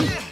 Yeah.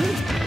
Hmm.